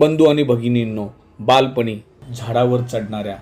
बंधू आणि भगिनींनो बालपणी झाडावर चढणाऱ्या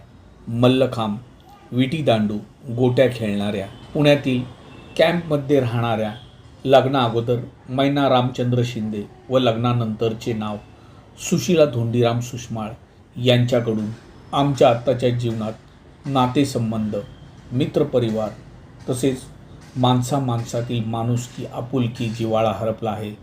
मल्लखांब विटी दांडू गोट्या खेळणाऱ्या पुण्यातील कॅम्पमध्ये राहणाऱ्या लग्ना अगोदर मैना रामचंद्र शिंदे व लग्नानंतरचे नाव सुशीला धोंडीराम सुषमाळ यांच्याकडून आमच्या आत्ताच्या जीवनात नातेसंबंध मित्रपरिवार तसेच माणसा माणसातील माणुसकी आपुलकी जिवाळा हरपला आहे.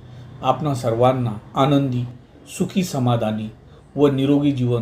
आपणा सर्वांना आनंदी सुखी समाधानी व निरोगी जीवन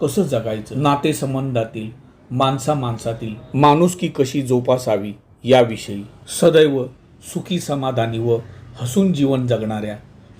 कसं जगायचं? नातेसंबंधातील माणसा माणसातील माणुसकी कशी जोपासावी याविषयी सदैव सुखी समाधानी व हसून जीवन जगणाऱ्या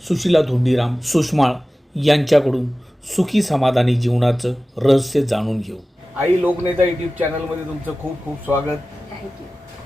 सुशीला धोंडीराम सुषमाळ यांच्याकडून सुखी समाधानी जीवनाचं रहस्य जाणून घेऊ. आई लोकनेता युट्यूब चॅनलमध्ये तुमचं खूप खूप स्वागत.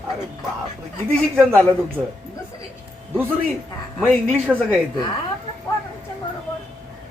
अरे बापरे किती शिक्षण झालं तुमचं? दुसरी. दुसरी? मग इंग्लिश कसं काय येतं हा, आपलं पोरांच्या बरोबर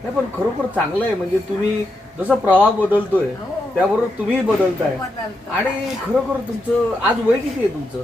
नाही पण खरोखर चांगलं आहे. म्हणजे तुम्ही जसं प्रवाह बदलतोय हो. त्याबरोबर तुम्ही बदलताय. बदलतो. आणि खरोखर तुमचं आज वय किती आहे तुमचं?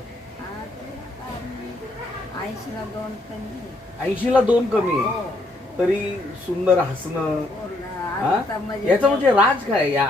ऐंशीला दोन कमी ऐंशीला दोन कमी आहे. हो. तरी सुंदर हसणं पूर्ण हा? आता म्हणजे याचं म्हणजे राज काय या?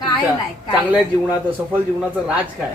काय तुमच्या नाही, काय चांगल्या नाही. जीवनाचं सफल जीवनाचं राज काय?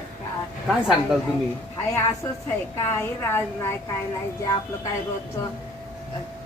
काय सांगताल तुम्ही? हाय असंच आहे. काही राज नाही काय नाही जे आपलं काय रोजचं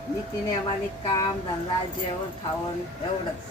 नीतिनियमाने काम धंदा जेवण खावण एवढंच.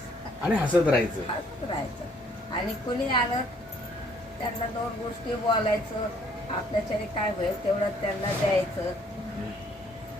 आणि हसत राहायचं. हसत राहायचं. आणि कुणी आलं त्यांना दोन गोष्टी बोलायचं. आपल्याच्याने काय होईल तेवढं त्यांना द्यायचं.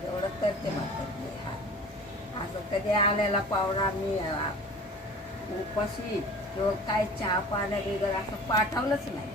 एवढं करते म्हणतात हा. असं कधी आलेला पाहुणा मी उपाशी किंवा काय चहा पाण्या वगैरे असं पाठवलंच नाही.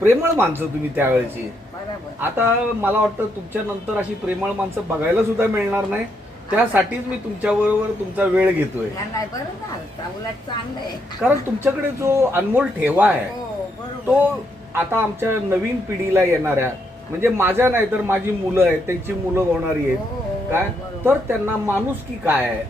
प्रेमळ माणसं तुम्ही त्यावेळेची. बरोबर. आता मला वाटतं तुमच्या नंतर अशी प्रेमळ माणसं बघायला सुद्धा मिळणार नाही. त्यासाठीच मी तुमच्या बरोबर तुमचा वेळ घेतोय. ह्या नाही बरं झालं. चा- उलट चांगलं आहे. कारण तुमच्याकडे जो अनमोल ठेवा आहे हो बरोबर. तो आता आमच्या नवीन पिढीला येणाऱ्या म्हणजे माझ्या नाही तर माझी मुलं आहेत त्यांची मुलं होणारी हो, आहेत हो, काय? बरोबर. तर त्यांना माणुसकी काय आहे?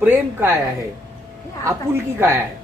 प्रेम काय आहे? हे आता- आपुलकी काय आहे?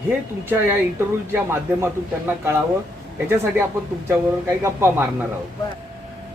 हे तुमच्या या इंटरव्ह्यूच्या माध्यमातून त्यांना कळावं. याच्यासाठी आपण तुमच्याबरोबर काही गप्पा मारणार आहोत.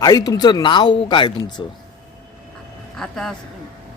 आई तुमचं नाव काय तुमचं? आता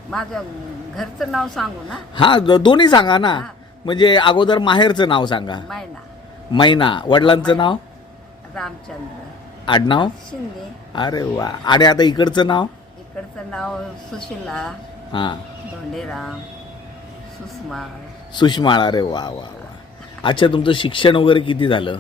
माझं घरचं नाव सांगू ना? हा द- दोन्ही सांगा ना. म्हणजे अगोदर माहेरचं नाव सांगा. मैना. मैना. वडिलांचं नाव? रामचंद्र. आडनाव? शिंदे. अरे वा. आणि आता इकडचं नाव? इकडचं नाव सुशिला. हा. धोंडेराम. सुषमा. सुषमाळ अरे वा वा वा. अच्छा तुमचं शिक्षण वगैरे किती झालं?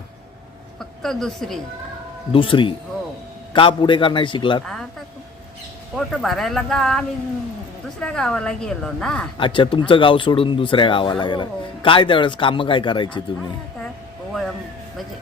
फक्त दुसरी. दुसरी. हो. का पुढे का नाही शिकलात? आता पोट भरायला गा आम्ही दुसऱ्या गावाला गेलो ना. अच्छा तुमचं गाव सोडून दुसऱ्या गावाला गेला. हो. काय त्यावेळेस कामं काय करायची तुम्ही? आता व- म्हणजे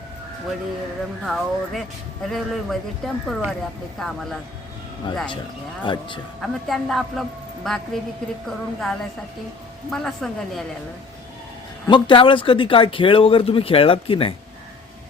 वडील भाऊ रे रेल्वेमध्ये टेम्पोरवारी आपले कामाला जायचे हा. अच्छा. आम्ही त्यांना आपलं भाकरी बिकरी करून घालायसाठी मला संघ नेलेलं. मग त्यावेळेस कधी काय खेळ वगैरे तुम्ही खेळलात की नाही?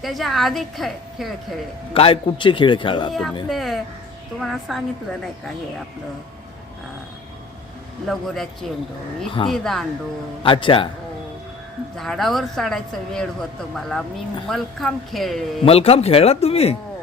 त्याच्या आधी खेळ खेळ खेळले. काय कुठचे खेळ खेळला हे तुम्ही? आपले तुम्हाला सांगितलं नाही का हे आपलं अं, लगोऱ्या चेंडू इटी दांडू. अच्छा. हो, झाडावर चढायचं वेळ होतं मला. मी मलखांब खेळले. मलखांब खेळलात तुम्ही? हो.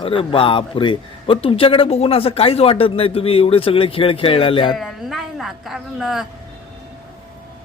अरे बापरे. पण तुमच्याकडे बघून असं काहीच वाटत नाही तुम्ही एवढे सगळे खेळ आहात? खेळायला- नाही ना कारण अं,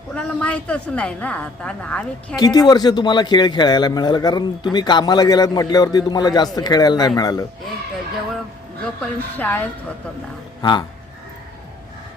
कुणाला माहीतच नाही ना. आता आम्ही किती खेळायला- वर्ष तुम्हाला खेळ खेळायला मिळालं? कारण तुम्ही कामाला गेलात म्हटल्यावरती तुम्हाला जास्त खेळायला नाही मिळालं. एक जेवढं जोपर्यंत शाळेत होतो ना. हा.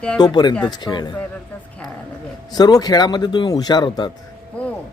त्या- तोपर्यंतच खेळ. आहे. तोपर्यंतच खेळायला भेट सर्व खेळामध्ये तुम्ही हुशार होतात. हो.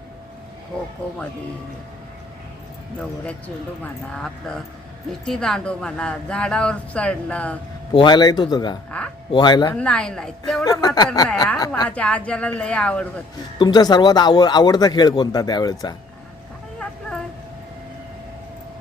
खो खो मध्ये चेंडू म्हणा आपलं विटी दांडू म्हणा झाडावर चढणं पोहायला येत होतं का? हा पोहायला? नाही नाही. तेवढं मात्र नाही हा. माझ्या आज्याला लय आवड होती. तुमचा सर्वात आवड आवडता खेळ कोणता त्यावेळेचा? काय आपलं?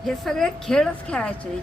हे सगळे खेळच खेळायचे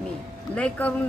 मी. लय करून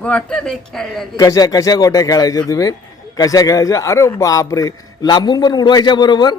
गोट्या नाही खेळलेली. कशा कशा गोट्या खेळायच्या तुम्ही? कशा खेळायच्या अरे बापरे! लांबून पण उडवायच्या बरोबर?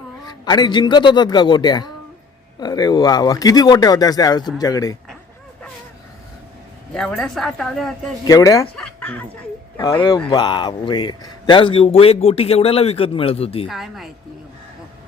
आणि जिंकत होतात का गोट्या? अरे वा वा. किती गोट्या होत्या त्यावेळेस तुमच्याकडे? एवढ्या साठवल्या होत्या केवढ्या? अरे बापरे. त्यावेळेस गो- एक गोटी केवढ्याला विकत मिळत होती? काय माहिती.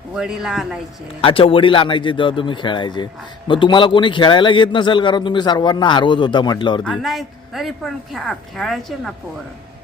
वडील आणायचे. अच्छा वडील आणायचे तेव्हा तुम्ही खेळायचे. मग तुम्हाला कोणी खेळायला घेत नसेल कारण तुम्ही सर्वांना हरवत होता म्हटल्यावरती. नाही तरी पण खेळ खेळायचे ना पोर.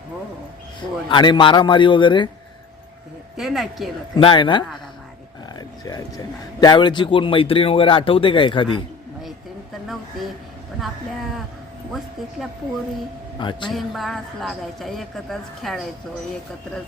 हो हो पोर. आणि मारामारी वगैरे? ते नाही केलं कधी. नाही ना? मारामारी. अच्छा अच्छा. त्यावेळेची कोण मैत्रीण वगैरे आठवते का एखादी? मैत्रीण तर नव्हती पण आपल्या वस्तीतल्या पोरी अच्छा. बहीण बाळाच लागायच्या एकत्रच खेळायचो एकत्रच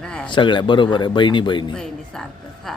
राहायचो. सगळ्या बरोबर आहे बहिणी बहिणी. बहिणी सारखंच हा.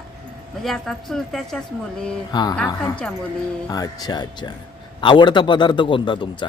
म्हणजे आता चुलत्याच्याच मुली हा, हा, हा. काकांच्या मुली. अच्छा अच्छा. आवडता पदार्थ कोणता तुमचा?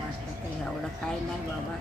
वाटतं एवढं काय नाही बाबा.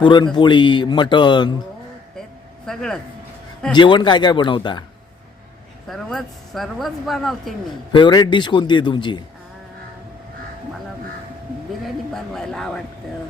पुरणपोळी मटण. हो ते सगळंच. जेवण काय काय बनवता? सर्वच सर्वच बनवते मी. फेवरेट डिश कोणती आहे तुमची? बनवायला आवडतं.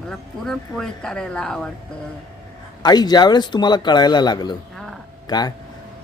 मला पुरणपोळी करायला आवडतं. आई ज्यावेळेस तुम्हाला कळायला लागलं हा. काय?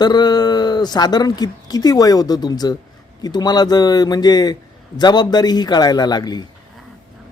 तर अं, साधारण कि किती वय होतं तुमचं? की तुम्हाला ज म्हणजे जबाबदारी ही कळायला लागली?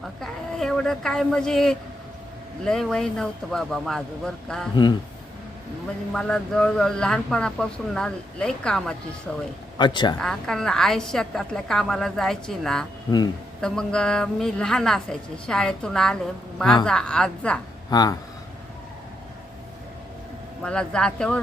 मग काय एवढं काय म्हणजे लय वय नव्हतं बाबा माझं बरं का? हम्म. म्हणजे मला जवळजवळ लहानपणापासून ना लय कामाची सवय. अच्छा. कारण आयुष्यात त्यातल्या कामाला जायची ना हम्म. तर मग मी लहान असायचे. शाळेतून आले माझा आजा हां. मला जात्यावर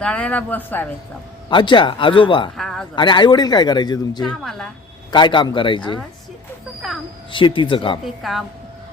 दळायला बसावायचा. अच्छा आजोबा. हा आजोबा. आणि आई वडील काय करायचे तुमचे? कामाला. काय काम करायचे? अ, शेतीचं काम. शेतीचं काम. शेती काम.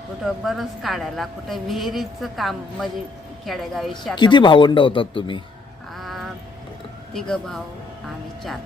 कुठं बरंच काढायला कुठं विहिरीचं काम म्हणजे खेडेगावी शेतात किती भावंड होतात तुम्ही? आ, तिघं भाऊ. चार.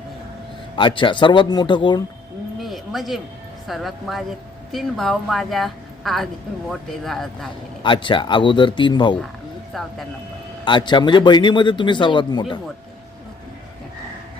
अच्छा सर्वात मोठं कोण? मी म्हणजे सर्वात माझे तीन भाऊ माझ्या आधी मोठे झा- झालेले. अच्छा अगोदर तीन भाऊ. हा, मी चौथ्या नंबर अच्छा म्हणजे बहिणीमध्ये तुम्ही सर्वात मोठा. मोठे.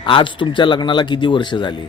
आज तुमच्या लग्नाला किती वर्ष झाली?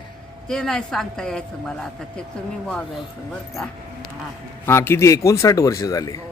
ते नाही सांगता यायचं मला आता ते तुम्ही मोजायचं बरं का. हा. हा किती? एकोणसाठ वर्ष झाले. हो.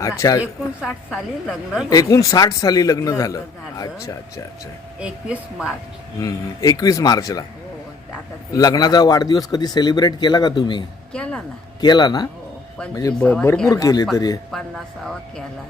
अच्छा. एकोणसाठ साली लग्न. एकोणसाठ साली लग्न झालं. अच्छा अच्छा अच्छा एकवीस मार्च. एकवीस मार्चला हो लग्नाचा वाढदिवस कधी सेलिब्रेट केला का तुम्ही केला ना केला ना हो म्हणजे भरपूर केला, तरी. पन्नासावा केला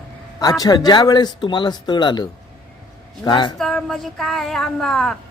अच्छा ज्या वेळेस तुम्हाला स्थळ आलं काय? म्हणजे काय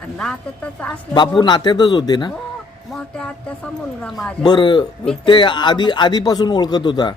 नात्यातच बापू नात्यातच होते ना हो मोठ्या आत्याचा मुलगा माझ्या बर मी ते आधी आधीपासून ओळखत होता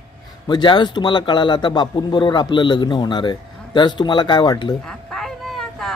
मग ज्यावेळेस तुम्हाला कळालं आता बापूंबरोबर आपलं लग्न होणार आहे त्यावेळेस तुम्हाला काय वाटलं? हा, काय नाही आता.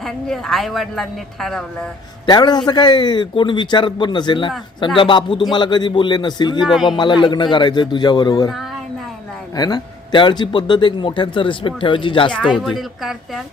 ह्यांनी आई वडिलांनी ठरवलं. त्यावेळेस असं काय कोण विचारत पण नसेल ना? समजा नाही. बापू तुम्हाला कधी बोलले नसेल की बाबा मला लग्न करायचंय तुझ्या बरोबर नाही नाही नाही आहे ना? त्यावेळची पद्धत एक मोठ्यांचा रिस्पेक्ट ठेवायची जास्त होती. वडील करतात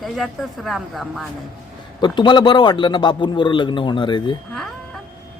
त्याच्यातच राम राम मानायचं पण तुम्हाला बरं वाटलं ना बापूंबरोबर लग्न होणार आहे ते? हा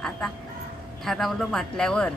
आता ठरवलं म्हटल्यावर.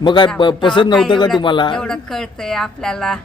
मग काय प- पसंत नव्हतं का तुम्हाला? एवढं कळतंय आपल्याला.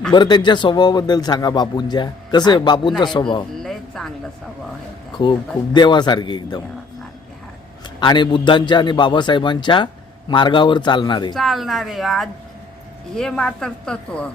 बरं त्यांच्या स्वभावाबद्दल सांगा बापूंच्या. कसं आहे बापूंचा नाही, स्वभाव? लय चांगला स्वभाव आहे त्यांचा. खूप खूप देवासारखे एकदम. देवासारखे. आणि बुद्धांच्या आणि बाबासाहेबांच्या मार्गावर चालणारे. चालणारे आज हे मात्र तत्व.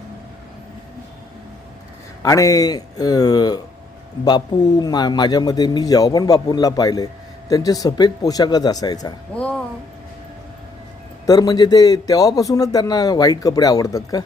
आणि अं, बापू मा माझ्या मते मी जेव्हा पण बापूंना पाहिले त्यांचे सफेद पोशाखच असायचा. हो. तर म्हणजे ते तेव्हापासूनच त्यांना व्हाईट कपडे आवडतात का?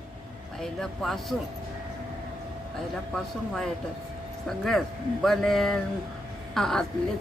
पहिल्यापासून. पहिल्यापासून वाईटच सगळेच बनेन आतले.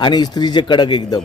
आणि इस्त्रीचे कडक एकदम.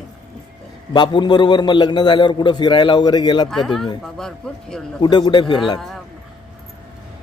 बापूंबरोबर मग लग्न झाल्यावर कुठं फिरायला वगैरे गेलात का तुम्ही? भरपूर फिरलो. कुठे- कुठे. फिरलात?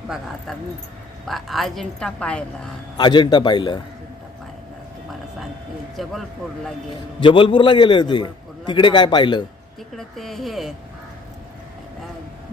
बघा आता मी पा- अजिंठा पाहिला अजंठा पाहिलं अजिंठा पाहिला तुम्हाला सांगते जबलपूरला गेलो. जबलपूरला गेले होते. तिकडे काय पाहिलं? तिकडे ते हे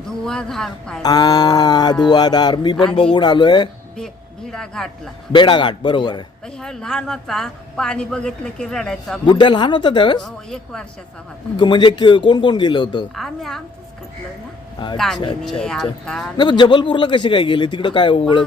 धुवाधार पाहिला आ दुवादार मी पण बघून आलोय. भिडा घाटला बेडाघाट बरोबर आहे. तर ह्या लहान होता पाणी बघितलं की रडायचा. गुड्ड्या लहान होता त्यावेळेस? हो एक वर्षाचा होता. म्हणजे क- कोण कोण गेलं होतं? आम्ही आमचंच खटलं ना. अच्छा कामिनी अच्छा. अच्छा अलका नाही पण जबलपूरला कसे काय गेले? तिकडं काय ओळख.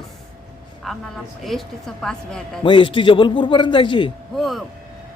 आम्हाला एस टीचा पास भेटायचा. मग एस टी जबलपूर पर्यंत जायची? हो.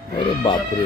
अरे बापरे.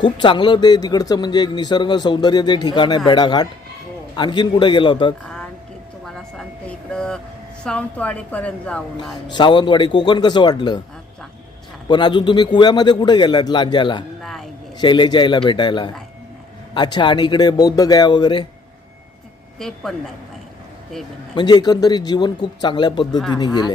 खूप चांगलं ते तिकडचं म्हणजे एक निसर्ग सौंदर्य ते ठिकाण आहे बेडाघाट. हो. आणखीन कुठे गेला होतात आणखी तुम्हाला सांगते इकडं सावंतवाडी पर्यंत जाऊन आले. सावंतवाडी कोकण कसं वाटलं? हा, छान. पण अजून तुम्ही कुव्यामध्ये कुठे गेलात लांजाला नाही शैलेच्या आईला भेटायला. नाही नाही. अच्छा आणि इकडे बौद्ध गया वगैरे? ते- ते पण नाही पाहिलं. ते पण नाही. म्हणजे एकंदरीत जीवन खूप चांगल्या पद्धतीने गेले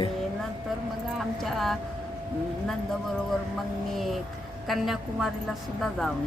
आणि नंतर मग आमच्या नंद बरोबर मग मी कन्याकुमारीला सुद्धा जाऊन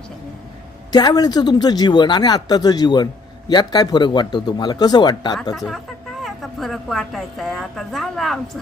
त्यावेळेचं तुमचं जीवन आणि आत्ताचं जीवन यात काय फरक वाटतो तुम्हाला? कसं वाटतं आता आताच आता काय आता फरक वाटायचा आहे आता झालं आमचं.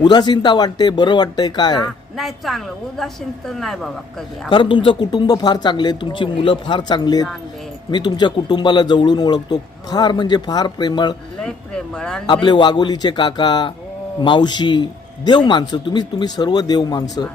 उदासीनता वाटते बरं वाटतंय काय? हा, नाही चांगलं. उदासीन तर नाही बाबा कधी. कारण तुमचं कुटुंब फार चांगले तुमची मुलं फार चांगली आहेत. चांगले आहेत. मी तुमच्या कुटुंबाला जवळून ओळखतो. फार म्हणजे फार प्रेमळ. लय प्रेमळ आणि आपले वाघोलीचे काका मावशी देव माणसं. तुम्ही तुम्ही सर्व देव माणसं.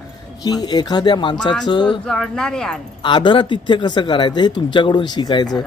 की एखाद्या माणसाचं जोडणारे आदरातिथ्य कसं करायचं हे तुमच्याकडून शिकायचं.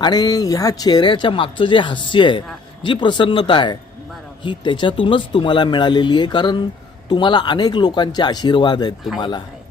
आणि ह्या चेहऱ्याच्या मागचं जे हास्य आहे जी प्रसन्नता आहे बरोबर. ही त्याच्यातूनच तुम्हाला मिळालेली आहे कारण तुम्हाला अनेक लोकांचे आशीर्वाद आहेत तुम्हाला. आहे.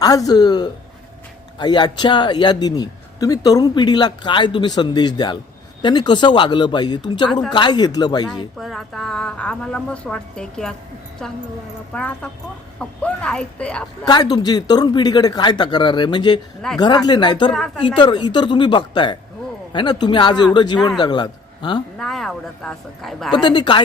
आज अ, आजच्या या दिनी तुम्ही तरुण पिढीला काय तुम्ही संदेश द्याल? त्यांनी कसं वागलं पाहिजे? तुमच्याकडून आता- काय घेतलं नाही, पाहिजे? पण आता आम्हाला मस्त वाटते की आता चांगलं व्हावं पण आता कोण कोण ऐकतंय आपलं? काय तुमची तरुण पिढीकडे काय तक्रार आहे? म्हणजे नाही, घरातले नाही तर तक्रार इतर नाही. इतर तुम्ही बघताय. हो. है ना? तुम्ही आज एवढं जीवन नाही. जगलात. हा? नाही आवडत असं काय पण बाहेर. त्यांनी काय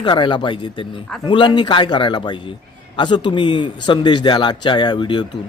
करायला पाहिजे त्यांनी? आता मुलांनी काय करायला पाहिजे? असं तुम्ही संदेश द्याल आजच्या या व्हिडिओतून.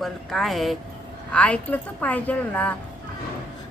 पण काय आहे? ऐकलं तर पाहिजे ना.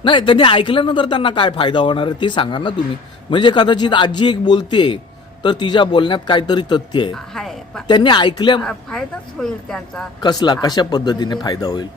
नाही त्यांनी ऐकल्यानंतर त्यांना काय फायदा होणार आहे ते सांगा ना तुम्ही. म्हणजे कदाचित आजी एक बोलते तर तिच्या बोलण्यात काहीतरी तथ्य आहे. प- त्यांनी ऐकल्या फायदाच होईल त्यांचा. कसला कशा पद्धतीने फायदा होईल?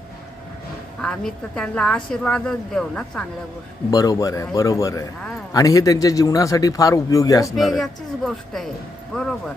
आम्ही तर त्यांना आशीर्वादच देऊ ना चांगल्या गोष्टी. बरोबर आहे बरोबर आहे. आणि हे त्यांच्या जीवनासाठी फार उपयोगी असणार आहे. उपयोगाचीच गोष्ट आहे बरोबर.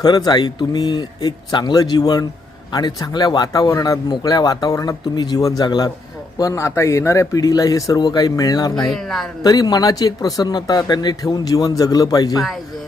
खरंच आई तुम्ही एक चांगलं जीवन आणि चांगल्या वातावरणात मोकळ्या वातावरणात तुम्ही जीवन जगलात. पण आता येणाऱ्या पिढीला हे सर्व काही मिळणार नाही. तरी मनाची एक प्रसन्नता त्यांनी ठेवून जीवन जगलं पाहिजे.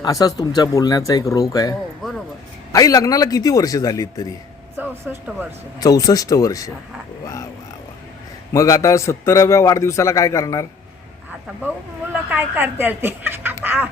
असाच तुमच्या बोलण्याचा एक रोग आहे. हो बरोबर. आई लग्नाला किती वर्ष झाली तरी? चौसष्ट वर्ष. चौसष्ट वर्ष. वा वा वा. मग आता सत्तराव्या वाढदिवसाला काय करणार? आता मुलं काय करतील ते?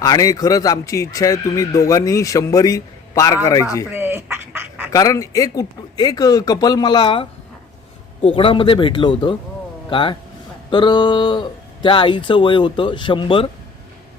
आणि खरंच आमची इच्छा आहे तुम्ही दोघांनी शंभरी पार करायची. कारण एक कुट- एक कपल मला कोकणामध्ये भेटलं होतं. हो. काय? तर त्या आईचं वय होतं शंभर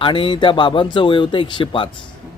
आणि त्या बाबांचं वय होतं एकशे पाच.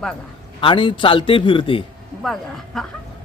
बघा. आणि चालते फिरते. बघा.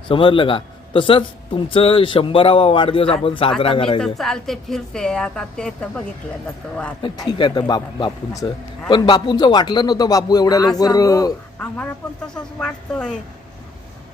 समजलं का? तसंच तुमचं शंभरावा वाढदिवस आपण साजरा आता मी तर करायचा. चालते फिरते. आता ते तर बघितलं जातं आता काय ठीक आहे तर बाप करता. बापूंचं. पण बापूंचं वाटलं नव्हतं बापू एवढ्या लवकर हो, आम्हाला पण तसंच वाटतंय.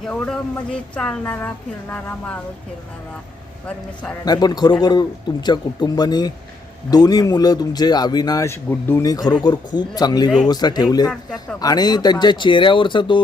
एवढं म्हणजे चालणारा फिरणारा माणूस फिरणारा. नाही पण खरोखर तुमच्या कुटुंबाने दोन्ही मुलं तुमचे अविनाश गुड्डूनी खरोखर खूप चांगली व्यवस्था ठेवले. आणि त्यांच्या. चेहऱ्यावरचा तो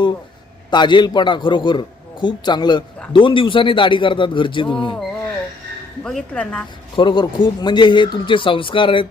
ताजेलपणा खरोखर खूप चांगलं. दोन दिवसांनी दाढी करतात घरची हो तुम्ही. हो. बघितलं ना. खरोखर खूप म्हणजे हे तुमचे संस्कार आहेत.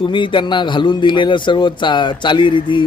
तुम्ही त्यांना घालून दिलेलं सर्व चा चालीरीती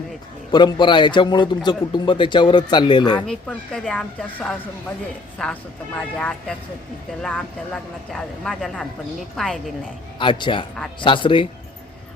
परंपरा याच्यामुळे तुमचं कुटुंब त्याच्यावरच चाललेलं आहे. आम्ही पण कधी आमच्या सासू म्हणजे सासू तर माझ्या आत्याच होती त्याला आमच्या लग्नाच्या आधी माझ्या लहानपणी मी पाहिली नाही अच्छा. अच्छा. सासरे?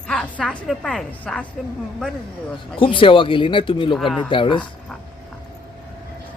हा सासरे पाहिले सासरे बरेच दिवस म्हणजे- खूप सेवा केली ना तुम्ही लोकांनी हा, त्यावेळेस? हा, हा,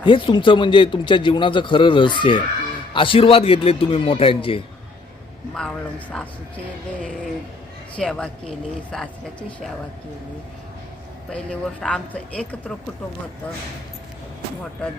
हेच तुमचं म्हणजे तुमच्या जीवनाचं खरं रहस्य आहे. आशीर्वाद घेतले तुम्ही मोठ्यांचे. हा. मावळम सासूची सेवा केली सासऱ्याची सेवा केली. पहिली गोष्ट आमचं एकत्र कुटुंब होतं. मोठं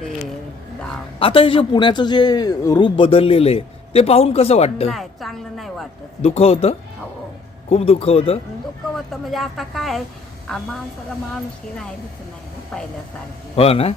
दाव आता हे जे पुण्याचं जे रूप बदललेलं आहे ते पाहून कसं वाटतं? नाही चांगलं नाही वाटत. दुःख होतं? हो. खूप दुःख होतं? दुःख होतं म्हणजे आता काय आ, माणसाला माणूस की राहिलीच नाही ना पहिल्यासारखी. हो ना?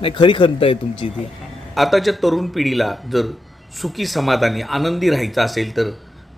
नाही खरी खंत आहे तुमची ती. आताच्या तरुण पिढीला जर सुखी समाधानी आनंदी राहायचं असेल तर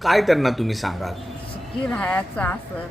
काय त्यांना तुम्ही सांगाल? सुखी राहायचं असं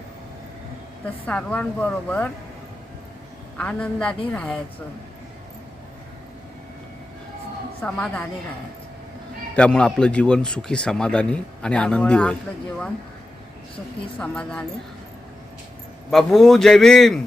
तर सर्वांबरोबर आनंदाने राहायचं. समाधानी राहायचं. त्यामुळे आपलं जीवन सुखी समाधानी आणि आनंदी होईल. आपलं जीवन सुखी समाधानी. बाबू जय भीम.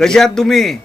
कशी आहात तुम्ही?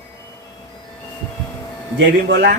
जय भीम बोला.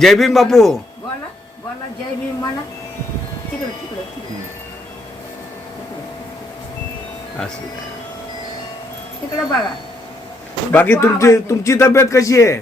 जय भीम बापू. बोला बोला जय भीम म्हणा. तिकडे तिकडे असं. तिकडे बघा. बाकी तुमची तुमची तब्येत कशी आहे?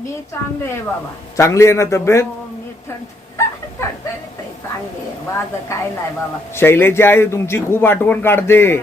मी चांगले आहे बाबा. चांगली आहे ना तब्येत? हो, मी थंड थंडणीत आहे, चांगली आहे. माझं काय नाही बाबा. शैलेची आई तुमची खूप आठवण काढते.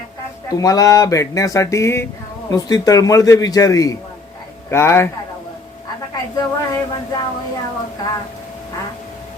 तुम्हाला भेटण्यासाठी नुसती तळमळते बिचारी. काय? करावं आता काय जवळ आहे मग जावं यावं का? हा?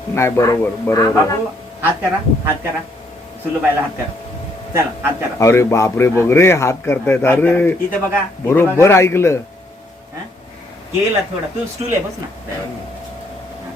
नाही बरोबर बरोबर. हात करा हात करा. सुलूबाईला हात करा. चला हात करा अरे बापरे बघ रे हात करतायत. अरे. तिथे बघा तिथे बरोबर बघा. ऐकलं. हा? केला थोडा. तू स्टूल आहे बस ना. हा.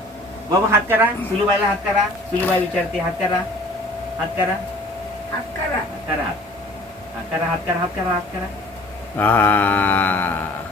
बाबा हात करा. सुलूबाईला हात करा. सुलूबाई विचारते हात करा. हात करा. हात करा. हात करा. हात हात करा हात करा हात करा हात करा. आ.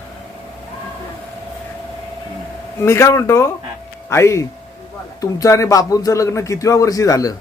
मी काय म्हणतो? हा. आई बोला. तुमचं आणि बापूंचं लग्न कितव्या वर्षी झालं?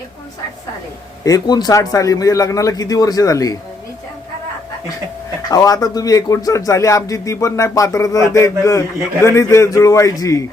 एकोणसाठ साली. एकूण साठ साली म्हणजे लग्नाला किती वर्ष झाली? विचार करा आता अहो आता तुम्ही एकोणसाठ साली आमची ती पण नाही पात्रता ते ग- हे. गणित जुळवायची.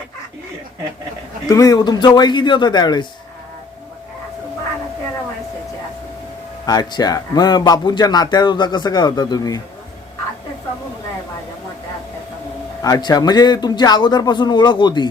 तुम्ही तुमचं वय किती होतं त्यावेळेस? बारा तेरा वर्षाचे अच्छा. मग बापूंच्या नात्यात होता कसं काय होता तुम्ही? आत्याचा मुलगा आहे माझ्या मोठ्या आत्याचा मुलगा. अच्छा. म्हणजे तुमची अगोदरपासून ओळख होती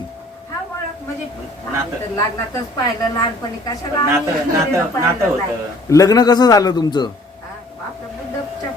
हा ओळख म्हणजे नातं. आम्ही तर लग्नातच पाहिलं लहानपणी कशाला नातं नातं नातं. होतं. लग्न कसं झालं तुमचं? हा, आपलं बुद्धच्या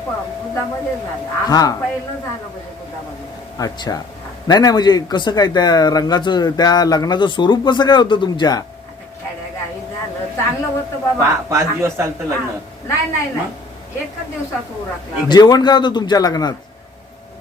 बुद्धामध्ये झालं. हा. आमचं पहिलं झालं म्हणजे बुद्धामध्ये. अच्छा. नाही नाही म्हणजे कसं काय त्या रंगाचं त्या लग्नाचं स्वरूप कसं काय होतं तुमच्या? आता खेड्यागावी झालं. चांगलं होतं बाबा. पा- पाच दिवस चालतं लग्न. हा. नाही नाही. नाही एकच दिवसात उरकला. जेवण काय होतं तुमच्या लग्नात?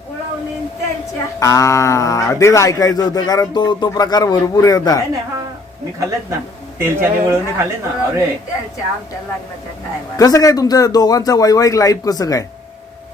गुळवणी त्यांच्या. आ तेच ऐकायचं होतं कारण तो तो प्रकार भरपूर आहे होता नाही नाही हा. मी खाल्लेत ना. तेलच्या वळवणी खाल्ले ना. अरे. त्यांच्या आमच्या लग्नाच्या टायमाला कसं काय तुमचं दोघांचं वैवाहिक लाईफ कसं काय?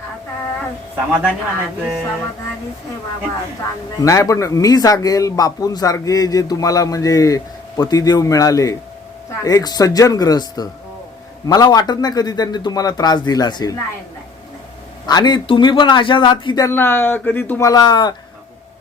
आता समाधानी आम्ही म्हणायचं समाधानीच आहे बाबा चांगलं आहे. नाही पण मी सांगेल बापूंसारखे जे तुम्हाला म्हणजे पतिदेव मिळाले चांगलं. एक सज्जन ग्रस्त हो. मला वाटत नाही कधी त्यांनी तुम्हाला त्रास दिला असेल. नाही नाही नाही. आणि तुम्ही पण अशाच आहात की त्यांना कधी तुम्हाला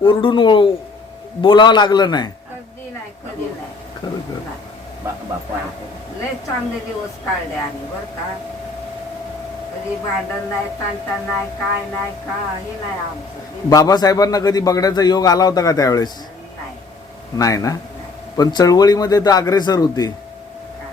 ओरडून ओ- बोलावं लागलं नाही. कधी नाही. कधी नाही खरं खरं. नाही. बा- बापू आहे. लय चांगले दिवस काढले आम्ही बर का. कधी भांडण नाही तांटण नाही काय नाही काही नाही आमचं. बाबासाहेबांना कधी बघण्याचा योग आला होता का त्यावेळेस? नाही. नाही ना? पण चळवळीमध्ये तर अग्रेसर होते.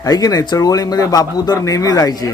आहे की नाही? चळवळीमध्ये बापू तर नेहमी जायचे.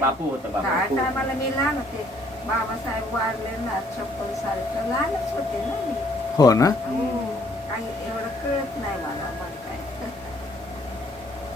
बापू होता त्या बापू टायमाला मी लहान होते. बाबासाहेब वारले ना छप्पन साल तर लहानच होते ना मी. हो ना? हो. काही एवढं कळत नाही मला मग काय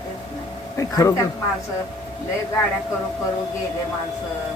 तेच नाही. खरोखर म्हणतात माणसं लय गाड्या करू करू गेले माणसं.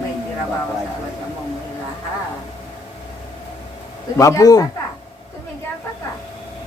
मैत्रीला बाबासाहेबाच्या मुंबईला हा. तुम्ही बापू. गेलता का? तुम्ही गेलता का?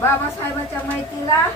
बाबासाहेबाच्या मैत्रीला?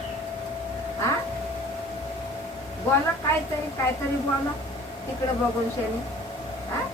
हा? बोला काहीतरी काहीतरी बोला. तिकडे बघून शेणी हा?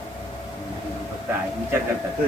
आहे, विचार करतात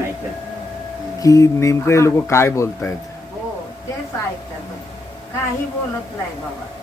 की नेमकं हे लोक काय बोलतायत? हो तेच ऐकतात. काही बोलत नाही बाबा. काय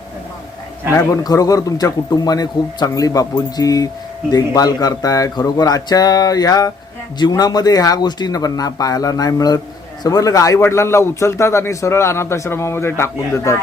नाही पण खरोखर तुमच्या कुटुंबाने खूप चांगली बापूंची देखभाल करताय. खरोखर आजच्या ह्या जीवनामध्ये ह्या गोष्टी न पण ना पाहायला नाही मिळत. समजलं का? आई वडिलांना उचलतात आणि सरळ अनाथ आश्रमामध्ये टाकून देतात.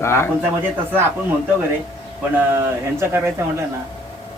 काय? म्हणजे तसं आपण म्हणतो बरे पण अं, ह्यांचं करायचं म्हटलं ना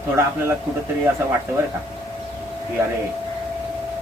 थोडं आपल्याला कुठंतरी असं वाटतं बरं का? की अरे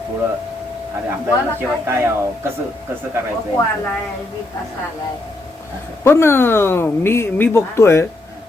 थोडं अरे आपल्या बोला नशिबात काय कसं कसं पप्पू करायचं आलाय विकास आलाय पण मी मी बघतोय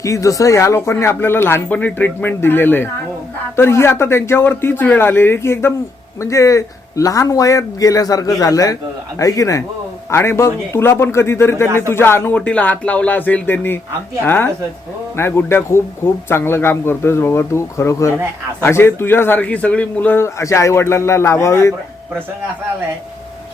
की जसं ह्या लोकांनी आपल्याला लहानपणी ट्रीटमेंट दिलेलं आहे तर ही आता त्यांच्यावर तीच वेळ आलेली की एकदम म्हणजे लहान वयात गेल्यासारखं झालंय. आहे की नाही हो. आणि बघ म्हणजे- तुला पण कधीतरी म्हणजे त्यांनी तुझ्या अनुवटीला हात लावला असेल त्यांनी हा? हो. नाही गुड्ड्या खूप खूप चांगलं काम करतोय बाबा तू खरोखर असं तुझ्यासारखी सगळी मुलं अशा आई वडिलांना लाभावीत प्रसंग असा आलाय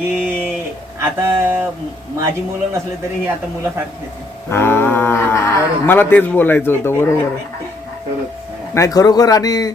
की आता माझी मुलं नसले तरी ही आता मुलासारखीच आहे. हा, मला तेच बोलायचं होतं बरोबर. नाही खरोखर आणि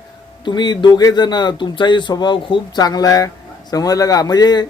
तुम्ही दोघे जण तुमचाही स्वभाव खूप चांगला आहे. समजलं का? म्हणजे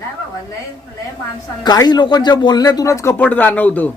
काही लोकांच्या बोलण्यातूनच कपट जाणवतं.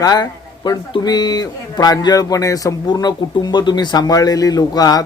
काय? पण तुम्ही प्रांजळपणे संपूर्ण कुटुंब तुम्ही सांभाळलेली लोक आहात.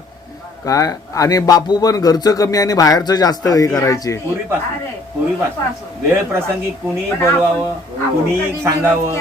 काय? आणि बापू पण घरचं कमी आणि बाहेरचं जास्त हे करायचे. पूर्वीपासून पूर्वीपासून. वेळ प्रसंगी कुणी बोलवावं कुणी सांगावं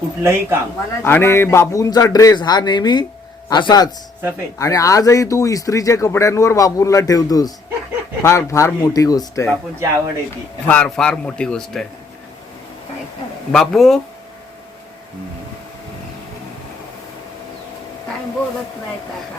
कुठलंही काम. आणि बापूंचा ड्रेस हा नेहमी असाच. सफेद. आणि आजही तू इस्त्रीच्या कपड्यांवर बापूंला ठेवतोस. फार फार मोठी गोष्ट आहे. बापूंची आवड आहे ती. फार फार मोठी गोष्ट आहे? बापू? काय बोलत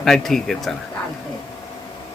नाही ठीक आहे चला. चालतंय.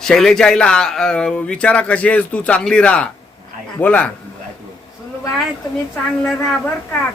शैलेच्या आईला अं, विचारा कशी आहेस तू चांगली राहा. आहे. बोला. सुलभाय तुम्ही चांगलं राहा बर का.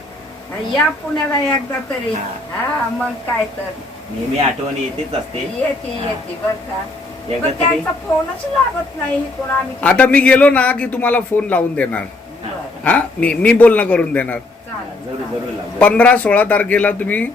या पुण्याला एकदा तरी. हा. मग काय तर. नेहमी आठवण येतेच असते. येते येते बर का. एकदा पण तरी. त्यांचा फोनच लागत नाही कोण आम्ही आता मी गेलो ना की तुम्हाला फोन लावून देणार. बरं, हा मी मी बोलणं करून देणार. चालेल जरूर जरूर पंधरा सोळा तारखेला तुम्ही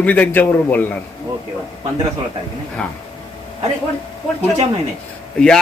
तुम्ही त्यांच्याबरोबर बोलणार. Okay okay. पंधरा सोळा तारीख ना हा. अरे पुढ- पुढच्या महिन्यात. या.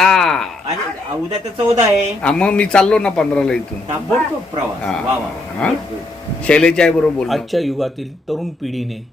आणि उद्या तर चौदा आहे. हा, मग मी चाललो ना पंधराला इथून. ताबडतोब प्रवास. हा. वा वा हा. वा. शैलेच्या आई बरोबर बोल आजच्या युगातील तरुण पिढीने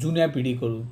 जुन्या पिढीकडून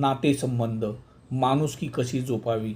नातेसंबंध माणुसकी कशी जोपावी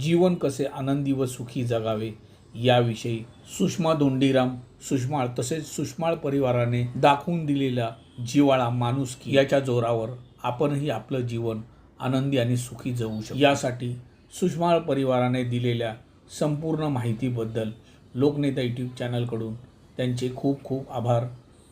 जीवन कसे आनंदी व सुखी जगावे याविषयी सुषमा दोंडीराम सुषमाळ तसेच सुषमाळ परिवाराने दाखवून दिलेला जिवाळा माणुसकी याच्या जोरावर आपणही आपलं जीवन आनंदी आणि सुखी जगू शकतो. यासाठी सुषमाळ परिवाराने दिलेल्या संपूर्ण माहितीबद्दल लोकनेता यूट्यूब चॅनलकडून त्यांचे खूप खूप आभार.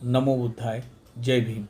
नमो बुद्धाय. जय भीम.